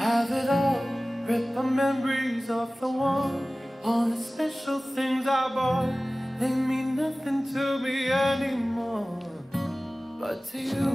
have it all. Rip the memories of the one. All the special things I bought, they mean nothing to me anymore. But to you,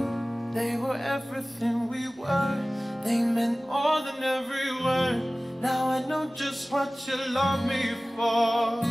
they were everything we were. They meant more than every word. Now I know just what you love me for.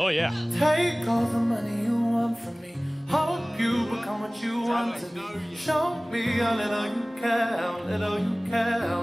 Oh, yeah. Take all the money you want from me. Hope you become what you want to be. Show me a little you care, how little you care.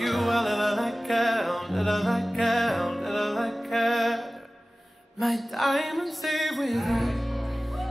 You a little I care, little I care, little I care. My diamonds stay with you.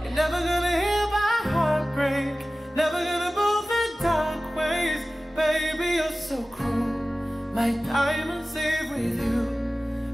You're never gonna hear my heart break. Never gonna move in dark ways. Baby, you're so cruel. My diamonds stay with you.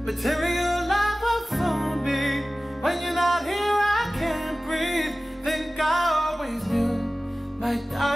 Material love will fool me. When you're not here, I can't breathe. Think I always knew. My diamonds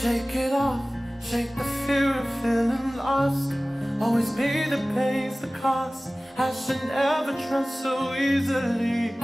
Shake it off, shake the fear of feeling lost. Always me that pays the cost. I should never trust so easily.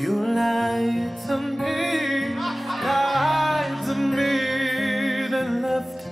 You lied to me, lied to me, then left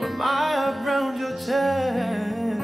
with my arm around your chest.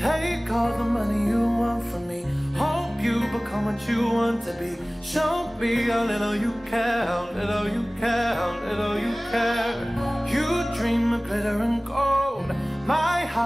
Take all the money you want from me. Hope you become what you want to be. Show me how little you care,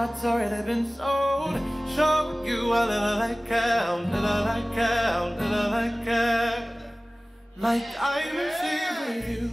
heart's already been sold. Show you how little I care, little I care, little I care. My diamonds stay with you.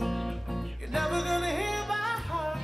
You're never gonna hear my heart.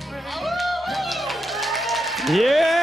Yeah,